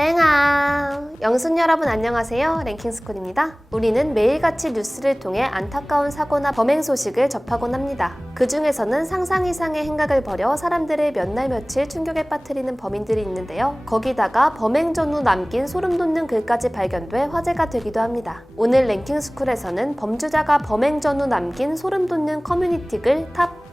랭아! 영순 여러분 안녕하세요. 랭킹스쿨입니다. 우리는 매일같이 뉴스를 통해 안타까운 사고나 범행 소식을 접하곤 합니다. 그 중에서는 상상 이상의 행각을 벌여 사람들을 몇 날 며칠 충격에 빠뜨리는 범인들이 있는데요. 거기다가 범행 전후 남긴 소름 돋는 글까지 발견돼 화제가 되기도 합니다. 오늘 랭킹스쿨에서는 범죄자가 범행 전후 남긴 소름 돋는 커뮤니티 글 탑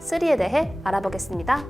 3에 대해 알아보겠습니다.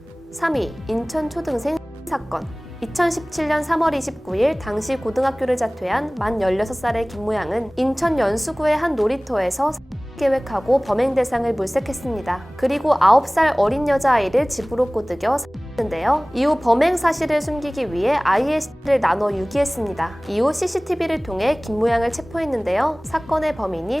3위 인천 초등생 사건 2017년 3월 29일 당시 고등학교를 자퇴한 만 16살의 김모양은 인천 연수구의 한 놀이터에서 계획하고 범행 대상을 물색했습니다. 그리고 9살 어린 여자아이를 집으로 꼬드겨 는데요. 이후 범행 사실을 숨기기 위해 아이의 시를 나눠 유기했습니다. 이후 CCTV를 통해 김모양을 체포했는데요. 사건의 범인이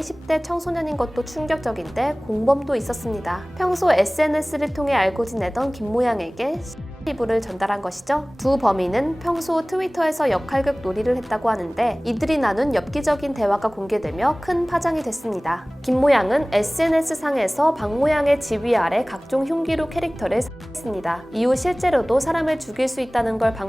10대 청소년인 것도 충격적인데 공범도 있었습니다. 평소 SNS를 통해 알고 지내던 김모양에게 CCTV를 전달한 것이죠. 두 범인은 평소 트위터에서 역할극 놀이를 했다고 하는데 이들이 나눈 엽기적인 대화가 공개되며 큰 파장이 됐습니다. 김 모양은 SNS상에서 박 모양의 지휘 아래 각종 흉기로 캐릭터를 했습니다. 이후 실제로도 사람을 죽일 수 있다는 걸 박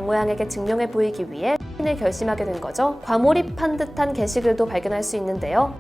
모양에게 증명해 보이기 위해 을 결심하게 된 거죠. 과몰입한 듯한 게시글도 발견할 수 있는데요.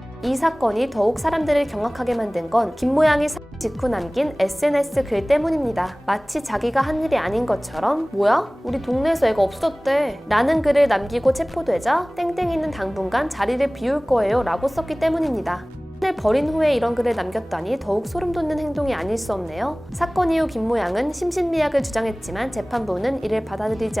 이 사건이 더욱 사람들을 경악하게 만든 건 김모양이 사- 직후 남긴 SNS 글 때문입니다. 마치 자기가 한 일이 아닌 것처럼 뭐야? 우리 동네에서 애가 없었대 라는 글을 남기고 체포되자 땡땡이는 당분간 자리를 비울 거예요 라고 썼기 때문입니다. 을 버린 후에 이런 글을 남겼다니 더욱 소름 돋는 행동이 아닐 수 없네요. 사건 이후 김 모양은 심신미약을 주장했지만 재판부는 이를 받아들이지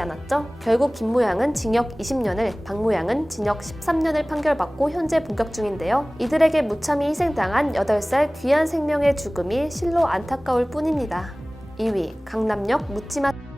않았죠. 결국 김 모양은 징역 20년을, 박 모양은 징역 13년을 판결받고 현재 복역 중인데요. 이들에게 무참히 희생당한 8살 귀한 생명의 죽음이 실로 안타까울 뿐입니다. 2위 강남역 묻지마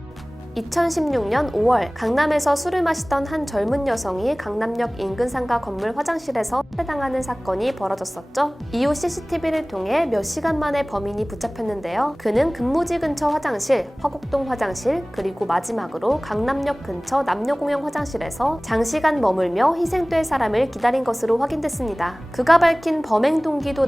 2016년 5월 강남에서 술을 마시던 한 젊은 여성이 강남역 인근 상가 건물 화장실에서 살해당하는 사건이 벌어졌었죠. 이후 CCTV를 통해 몇 시간 만에 범인이 붙잡혔는데요. 그는 근무지 근처 화장실, 화곡동 화장실, 그리고 마지막으로 강남역 근처 남녀공용 화장실에서 장시간 머물며 희생될 사람을 기다린 것으로 확인됐습니다. 그가 밝힌 범행 동기도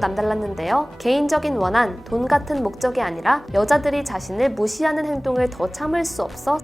남달랐는데요. 개인적인 원한, 돈 같은 목적이 아니라 여자들이 자신을 무시하는 행동을 더 참을 수 없어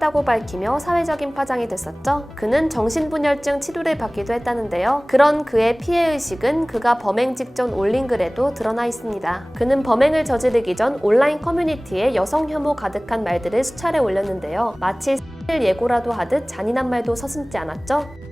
다고 밝히며 사회적인 파장이 됐었죠. 그는 정신분열증 치료를 받기도 했다는데요. 그런 그의 피해의식은 그가 범행 직전 올린 글에도 드러나 있습니다. 그는 범행을 저지르기 전 온라인 커뮤니티에 여성 혐오 가득한 말들을 수차례 올렸는데요. 마치 을 예고라도 하듯 잔인한 말도 서슴지 않았죠.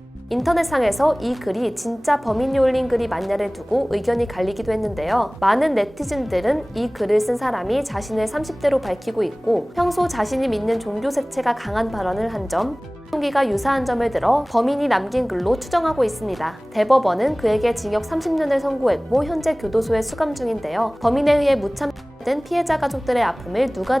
인터넷상에서 이 글이 진짜 범인이 올린 글이 맞냐를 두고 의견이 갈리기도 했는데요. 많은 네티즌들은 이 글을 쓴 사람이 자신을 30대로 밝히고 있고 평소 자신이 믿는 종교 색채가 강한 발언을 한 점, 동기가 유사한 점을 들어 범인이 남긴 글로 추정하고 있습니다. 대법원은 그에게 징역 30년을 선고했고 현재 교도소에 수감 중인데요. 범인에 의해 무참된 피해자 가족들의 아픔을 누가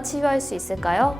치유할 수 있을까요?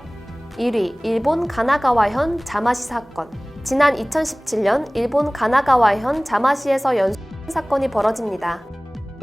1위 일본 가나가와현 자마시 사건 지난 2017년 일본 가나가와현 자마시에서 연쇄 사건이 벌어집니다.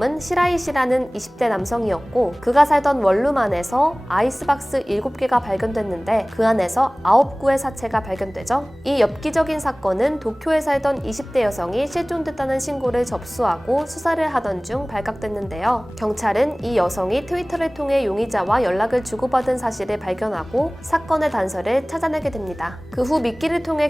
은 시라이시라는 20대 남성이었고 그가 살던 원룸 안에서 아이스박스 7개가 발견됐는데 그 안에서 9구의 사체가 발견되죠. 이 엽기적인 사건은 도쿄에 살던 20대 여성이 실종됐다는 신고를 접수하고 수사를 하던 중 발각됐는데요. 경찰은 이 여성이 트위터를 통해 용의자와 연락을 주고받은 사실을 발견하고 사건의 단서를 찾아내게 됩니다. 그 후 미끼를 통해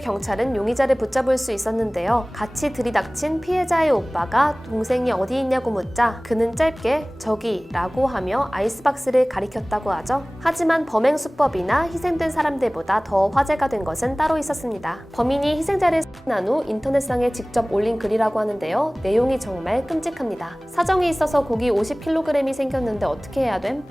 경찰은 용의자를 붙잡을 수 있었는데요. 같이 들이닥친 피해자의 오빠가 동생이 어디 있냐고 묻자 그는 짧게 저기 라고 하며 아이스박스를 가리켰다고 하죠. 하지만 범행 수법이나 희생된 사람들보다 더 화제가 된 것은 따로 있었습니다. 범인이 희생자를 난 후 인터넷상에 직접 올린 글이라고 하는데요. 내용이 정말 끔찍합니다. 사정이 있어서 고기 50kg이 생겼는데 어떻게 해야 됨?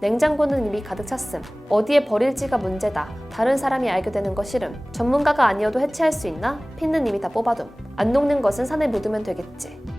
냉장고는 이미 가득 찼음. 어디에 버릴지가 문제다. 다른 사람이 알게 되는 거 싫음. 전문가가 아니어도 해체할 수 있나? 핀은 이미 다 뽑아둠. 안 녹는 것은 산에 묻으면 되겠지.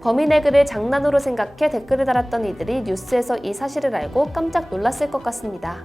범인의 글을 장난으로 생각해 댓글을 달았던 이들이 뉴스에서 이 사실을 알고 깜짝 놀랐을 것 같습니다.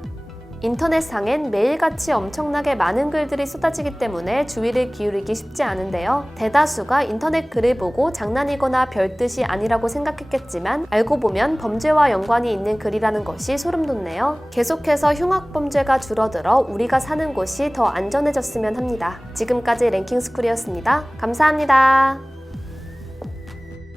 인터넷상엔 매일같이 엄청나게 많은 글들이 쏟아지기 때문에 주의를 기울이기 쉽지 않은데요. 대다수가 인터넷 글을 보고 장난이거나 별 뜻이 아니라고 생각했겠지만 알고 보면 범죄와 연관이 있는 글이라는 것이 소름 돋네요. 계속해서 흉악범죄가 줄어들어 우리가 사는 곳이 더 안전해졌으면 합니다. 지금까지 랭킹스쿨이었습니다. 감사합니다.